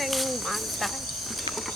Thank you.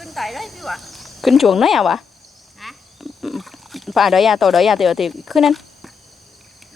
ขึ้นตายได้พี่วะขึ้นช่วงไหนอะวะฮะป่าดอยยาโตดอยยาเตียวตีขึ้นนั้น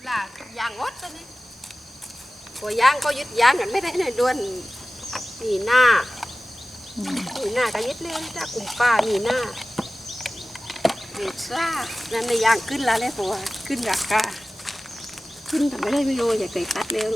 là giang ốt đó đấy của giang có dứt giang กันไม่ได้เลยด้วนมีหน้ามีหน้าก็ยึดเลยถ้ากุมป้ามีหน้ามีซ่านั่นในยางขึ้นแล้วเลยผัวขึ้นราคาขึ้นทำไม่ได้ไม่รู้อย่าเคยตัดเร็ว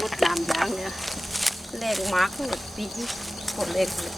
มดดำยางเนี่ย แรงมากเลยปีหมดแรงเลย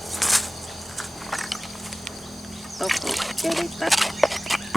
ตกจะได้ตัด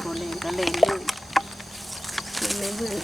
โบเลนก็เลนเลยมันไม่เหมือน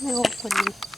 ไม่โอ้คนนี้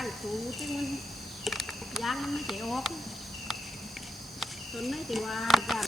พอนำย่างสูที่มันยางมันไม่เจ๋ออกจนไม่ติว่าย่า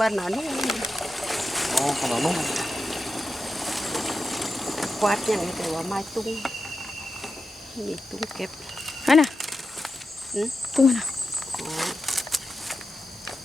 บ้านหนอนนี่อ๋อขนมนุ่มกวาดอย่างนี้แต่ว่าไม้ตุ้งมีตุ้งเก็บนั่นน่ะหืมตุ้งน่ะอ๋อ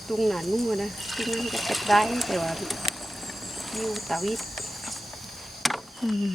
ตุ้งหนานุ่มอะนะตุ้งนั้นก็เก็บได้แต่ว่าอยู่ตาวิดอืม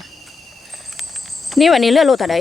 นี่วันนี้เลือดโลแต่าใด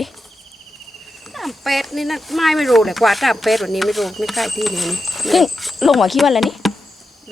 ตามเป็ดนี่นะไม้ไม่รู้แต่กวาดตามเป็ดวันนี้ไม่รู้ไม่ใกล้ที่เลยนี่ซึ่งลงหัวขี้วันแล้วนี่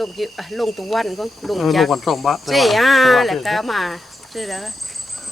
ลงกี่อะลงตัววันก็ลงเออจาลูกกวันสองบาทเสียแหละก็มาเสียแล้ว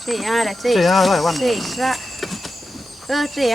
เสียแหละเสีเสียยห้าร้อยวันเสียซะเออเสีย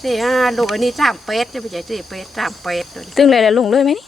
เสียลูกอันนี้จ้างเป็ดจะไปใช่เสียเป็ดจ้างเป็ดตัวนี้ซึ่งเลยแล้วลงเลยไหมนี่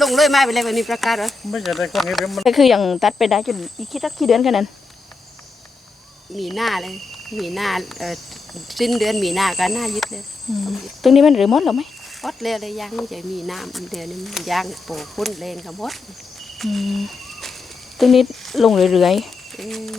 ลงเลยไม้ไปเลยวันนี้ประกาศวะไม่ใช่ได้คนนี้เป็นมันก็คืออย่างตัดไปได้จนอีกคิดสักกี่เดือนกันนั้นมีหน้าเลย มีหน้าเออสิ้นเดือนมีหน้าก็หน้ายึดเลยอืมตรงนี้มันหรือมดหรือไหม อดเลยเลยยางนี่จะมีน้ำเดือนนี้มันยางโปะพุ่นเลนกับมดอืมตรงนี้ลงเรื่อยเออ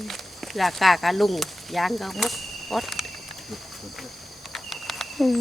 ราคาก็ลุงยางก็มดอดๆอืม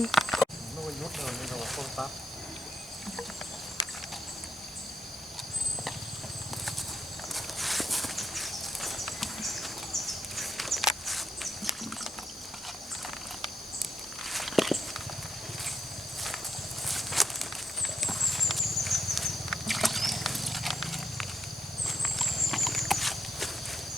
ยุดเลยเราคนตัด